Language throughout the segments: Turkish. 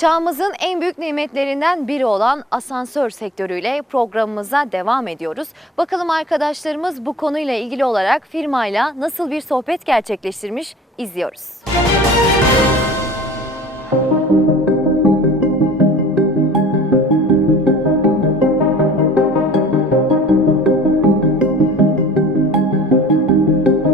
Çağımızın en büyük nimetlerinden biri olan asansör sektörüyle programımıza devam ediyoruz. Bakalım arkadaşlarımız bu konuyla ilgili olarak firmayla nasıl bir sohbet gerçekleştirmiş izliyoruz.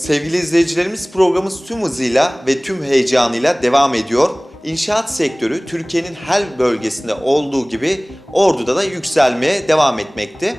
Sevgili izleyicilerimiz programımız tüm hızıyla ve tüm heyecanıyla devam ediyor. İnşaat sektörü Türkiye'nin her bölgesinde olduğu gibi Ordu'da da yükselmeye devam etmekte.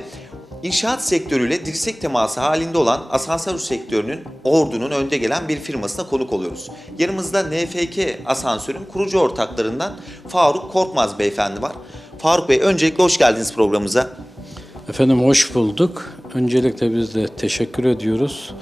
İnşaat sektörüyle dirsek teması halinde olan asansör sektörünün Ordu'nun önde gelen bir firmasına konuk oluyoruz. Yanımızda NFK Asansör'ün kurucu ortaklarından Faruk Korkmaz beyefendi var. Faruk Bey öncelikle hoş geldiniz programımıza. Efendim hoş bulduk. Öncelikle biz de teşekkür ediyoruz.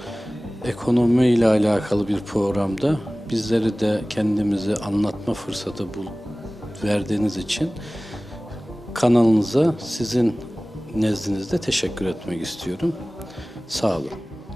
Ekonomi ile alakalı bir programda bizleri de kendimizi anlatma fırsatı bul verdiğiniz için kanalınıza sizin nezdinizde teşekkür etmek istiyorum. Sağ olun.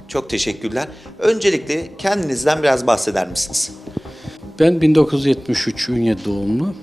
Çok teşekkürler. Öncelikle kendinizden biraz bahseder misiniz? Ben 1973 Ünye doğumlu.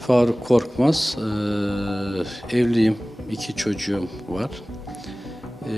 Faruk Korkmaz. Ee, evliyim. iki çocuğum var. Ee,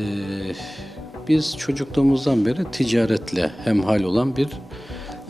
biz çocukluğumuzdan beri ticaretle hemhal olan bir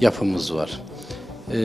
yapımız var. Ee,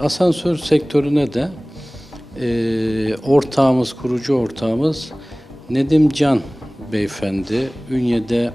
asansör sektörüne de e, ortağımız, kurucu ortağımız Nedim Can beyefendi Ünye'de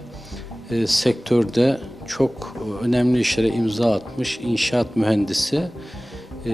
e, sektörde çok önemli işlere imza atmış inşaat mühendisi. E,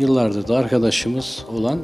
yıllardır da arkadaşımız olan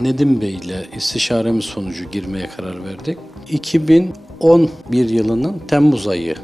Nedim Bey ile istişaremiz sonucu girmeye karar verdik. 2011 yılının Temmuz ayı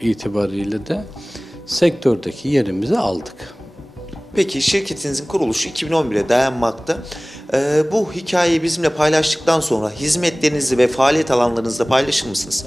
itibariyle de sektördeki yerimizi aldık. Peki şirketinizin kuruluşu 2011'e dayanmakta. Ee, bu hikayeyi bizimle paylaştıktan sonra hizmetlerinizi ve faaliyet alanlarınızı da paylaşır mısınız?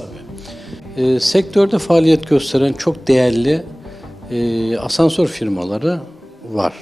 E, sektörde faaliyet gösteren çok değerli e, asansör firmaları var.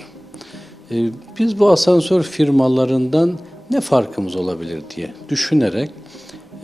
E, biz bu asansör firmalarından ne farkımız olabilir diye düşünerek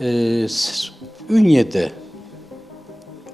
e, Ünye'de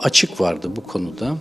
açık vardı bu konuda.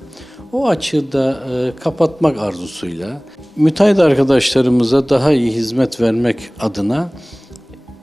O açığı da e, kapatmak arzusuyla müteahhit arkadaşlarımıza daha iyi hizmet vermek adına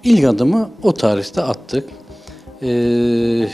ilk adımı o tarihte attık. Ee,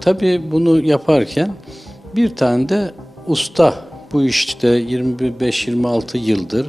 tabii bunu yaparken bir tane de usta bu işte 25-26 yıldır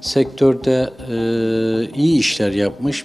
sektörde e, iyi işler yapmış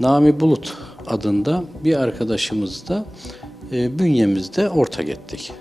Nami Bulut adında bir arkadaşımız da e, bünyemizde ortak ettik.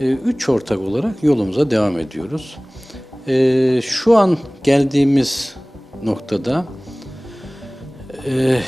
E, üç ortak olarak yolumuza devam ediyoruz. E, şu an geldiğimiz noktada ee,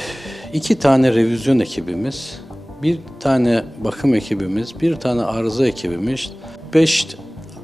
iki tane revizyon ekibimiz, bir tane bakım ekibimiz, bir tane arıza ekibimiz, beş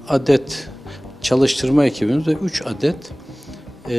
adet çalıştırma ekibimiz ve üç adet e,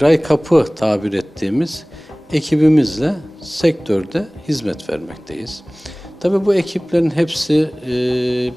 ray kapı tabir ettiğimiz ekibimizle sektörde hizmet vermekteyiz. Tabii bu ekiplerin hepsi e,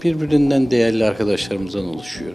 birbirinden değerli arkadaşlarımızdan oluşuyor.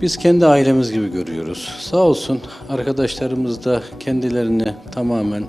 Biz kendi ailemiz gibi görüyoruz. Sağ olsun arkadaşlarımız da kendilerini tamamen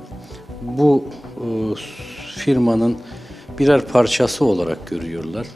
bu e, firmanın birer parçası olarak görüyorlar.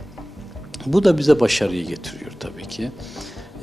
Bu da bize başarıyı getiriyor tabii ki.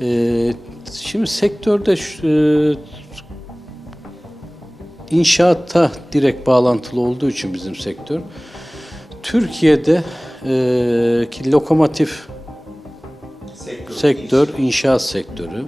E, şimdi sektörde inşaatta direkt bağlantılı olduğu için bizim sektör, Türkiye'de e, ki lokomotif sektör, inşaat sektörü.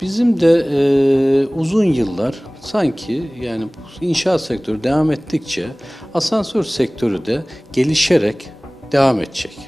Bizim de e, uzun yıllar sanki yani inşaat sektörü devam ettikçe asansör sektörü de gelişerek devam edecek.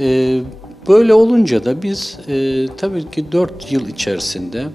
E, böyle olunca da biz e, tabii ki 4 yıl içerisinde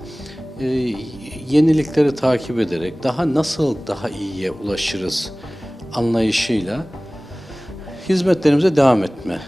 e, yenilikleri takip ederek daha nasıl daha iyiye ulaşırız anlayışıyla hizmetlerimize devam etme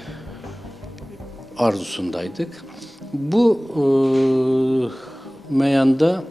arzusundaydık. Bu e, meyanda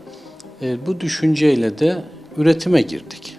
e, bu düşünceyle de üretime girdik.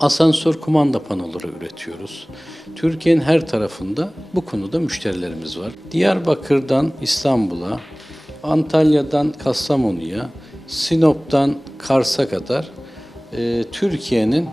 Asansör kumanda panoları üretiyoruz. Türkiye'nin her tarafında bu konuda müşterilerimiz var. Diyarbakır'dan İstanbul'a, Antalya'dan Kastamonu'ya, Sinop'tan Kars'a kadar e, Türkiye'nin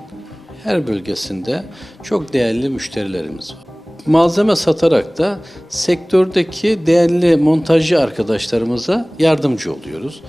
her bölgesinde çok değerli müşterilerimiz var. Malzeme satarak da sektördeki değerli montajcı arkadaşlarımıza yardımcı oluyoruz.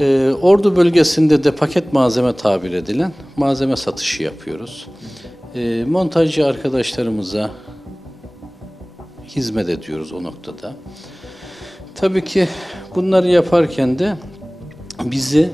Ee, Ordu bölgesinde de paket malzeme tabir edilen malzeme satışı yapıyoruz. Ee, montajcı arkadaşlarımıza hizmet ediyoruz o noktada. Tabii ki bunları yaparken de bizi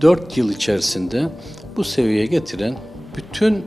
4 yıl içerisinde bu seviyeye getiren bütün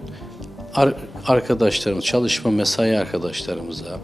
ar- arkadaşlarımız, çalışma mesai arkadaşlarımıza,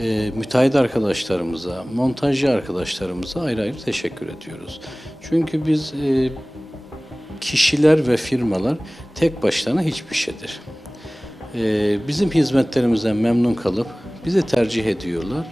e, müteahhit arkadaşlarımıza, montajcı arkadaşlarımıza ayrı ayrı teşekkür ediyoruz. Çünkü biz e, kişiler ve firmalar tek başlarına hiçbir şeydir. Ee, bizim hizmetlerimizden memnun kalıp bizi tercih ediyorlar.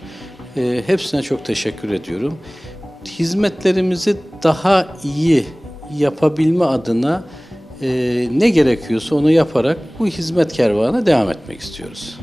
Ee, hepsine çok teşekkür ediyorum. Hizmetlerimizi daha iyi yapabilme adına e, ne gerekiyorsa onu yaparak bu hizmet kervanına devam etmek istiyoruz.